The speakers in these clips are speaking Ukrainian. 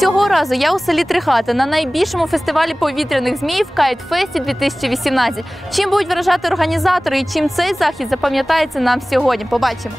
Цього разу я у селі Трихати на найбільшому фестивалі повітряних змій в Кайт Фесті 2018. Чим будуть вражати організатори і чим цей захід запам'ятається нам сьогодні? Побачимо.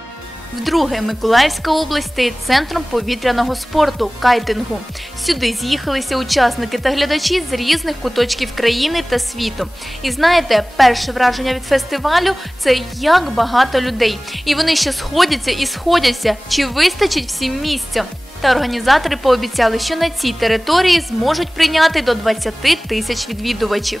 Вдруге, Миколаївська область стає центром повітряного спорту кайтингу. Сюди з'їхалися учасники та глядачі з різних куточків країни та світу. І знаєте, перше враження від фестивалю це як багато людей. І вони ще сходяться і сходяться, чи вистачить всім місця. Та організатори пообіцяли, що на цій території зможуть прийняти до 20 тисяч відвідувачів.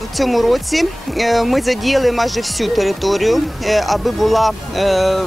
В цьому році е, ми задіяли майже всю територію, е, аби була е,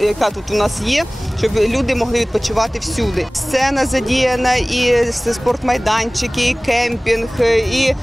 яка тут у нас є, щоб люди могли відпочивати всюди. Сцена задіяна, і спортмайданчики, і кемпінг, і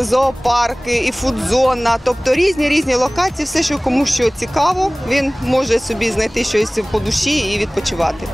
зоопарки, і фудзона. Тобто різні різні локації, все, що кому що цікаво, він може собі знайти щось по душі і відпочивати.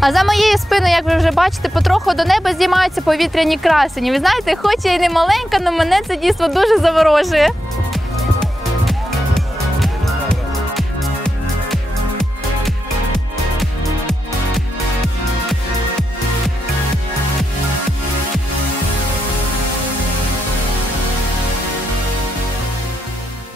А за моєю спиною, як ви вже бачите, потроху до неба здіймаються повітряні красені. Ви знаєте, хоч я і не маленька, але мене це дійство дуже заворожує.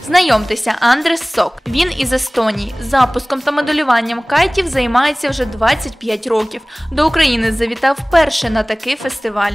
Знайомтеся, Андрес Сок. Він із Естонії. Запуском та моделюванням кайтів займається вже 25 років. До України завітав вперше на такий фестиваль.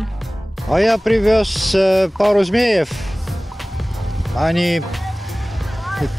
А я привез э, пару змеев. Они,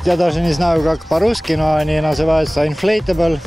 я даже не знаю, как по-русски, но они называются inflatable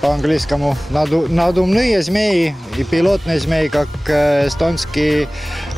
по-английскому. Наду- надувные змеи и пилотные змеи, как э, эстонский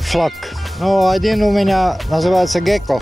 флаг. Ну, один у меня называется гекко,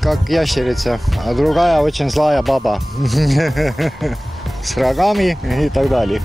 как ящерица, а другая очень злая баба с рогами и так далее.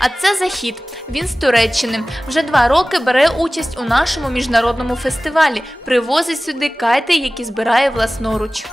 А це захід. Він з Туреччини. Вже два роки бере участь у нашому міжнародному фестивалі. Привозить сюди кайти, які збирає власноруч.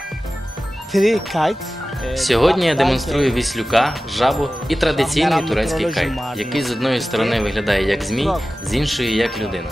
Сьогодні я демонструю віслюка, жабу і традиційний турецький кайт, який з одної сторони виглядає як змій, з іншої як людина.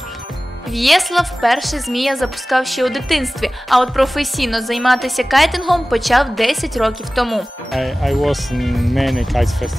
В'єслав вперше змія запускав ще у дитинстві, а от професійно займатися кайтингом почав 10 років тому.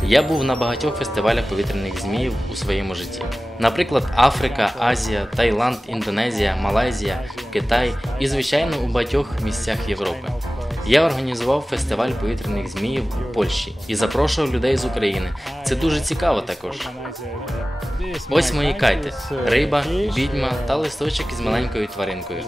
Я був на багатьох фестивалях повітряних зміїв у своєму житті. Наприклад, Африка, Азія, Таїланд, Індонезія, Малайзія, Китай і, звичайно, у багатьох місцях Європи. Я організував фестиваль повітряних зміїв у Польщі і запрошував людей з України. Це дуже цікаво також. Ось мої кайти: риба, відьма та листочок із маленькою тваринкою.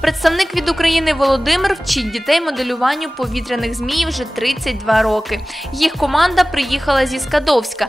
Представник від України Володимир вчить дітей моделюванню повітряних змій вже 32 роки. Їх команда приїхала зі Скадовська.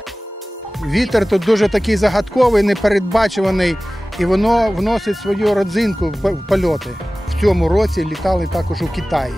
Вітер тут дуже такий загадковий, непередбачуваний, і воно вносить свою родзинку в в польоти. В цьому році літали також у Китаї.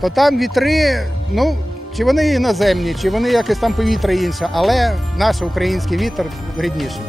То там вітри, ну, чи вони іноземні, чи вони якесь там повітря інше, але наш український вітер рідніший.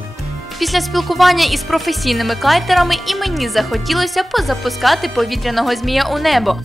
Після спілкування із професійними кайтерами і мені захотілося позапускати повітряного змія у небо.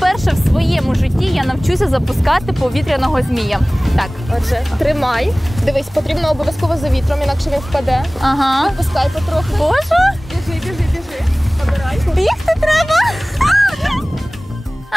Перше в своєму житті я навчуся запускати повітряного змія. Так, Отже, тримай. Дивись, потрібно обов'язково за вітром, інакше він впаде. ага. Пускай потроху. Боже,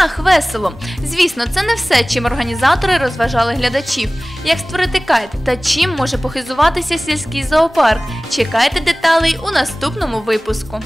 Ах, весело. Звісно, це не все, чим організатори розважали глядачів. Як створити кайт та чим може похизуватися сільський зоопарк. Чекайте деталей у наступному випуску.